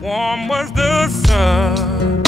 Warm was the sun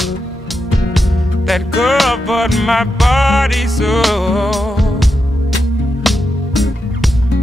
that covered my body so.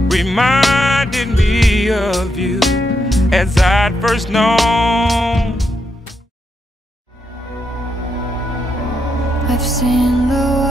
Reminded me of you as I'd first known. I've seen the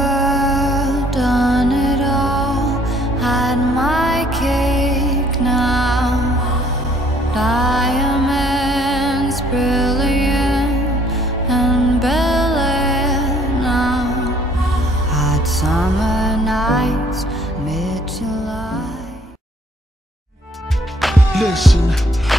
Listen,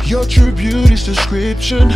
your true beauty's description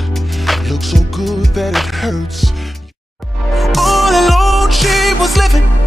looks so good that it hurts. All alone, she was living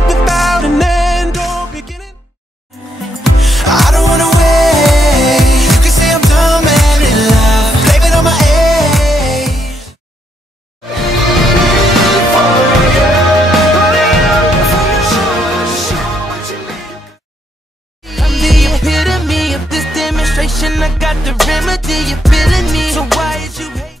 this demonstration. I got the remedy you're feeling me. So why is you hate?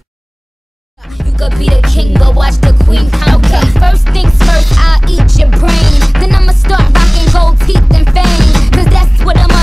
You could be the king, but watch the queen count. Okay, first things first, I'll eat your brain. Then I'ma start rocking gold teeth and fangs. Cause that's what a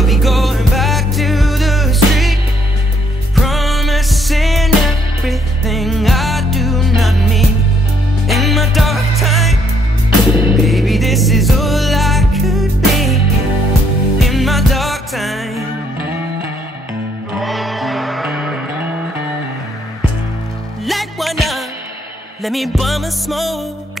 let me bum a smoke.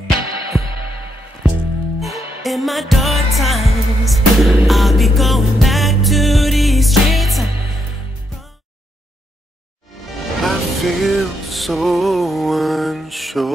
In my dark times, I'll be going back to these streets. I feel so unsure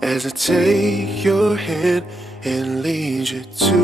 as I take your hand and lead you to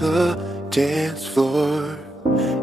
the dance floor.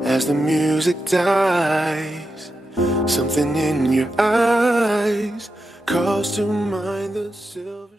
As the music dies, something in your eyes calls to mind the silver.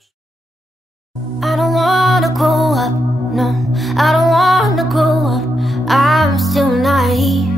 I don't wanna grow up, no, I don't wanna grow up. I'm still naive,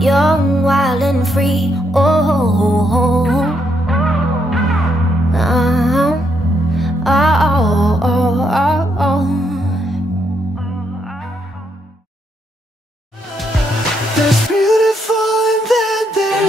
young, wild, and free. Oh, oh, oh, oh.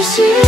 There's you.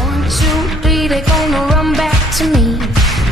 One, two, three, they gonna run back to me.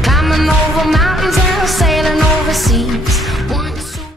Climbing over mountains and sailing overseas. One, two.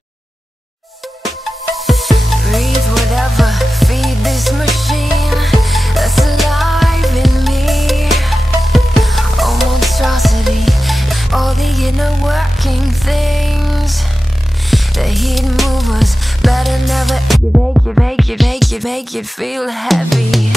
Breathe whatever, feed this machine that's alive in me. Oh, monstrosity, all the inner working things. The heat make it, make it, make it feel heavy.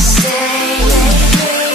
Stay, baby.